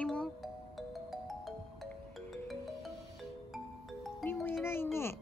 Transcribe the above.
みもみも偉いね。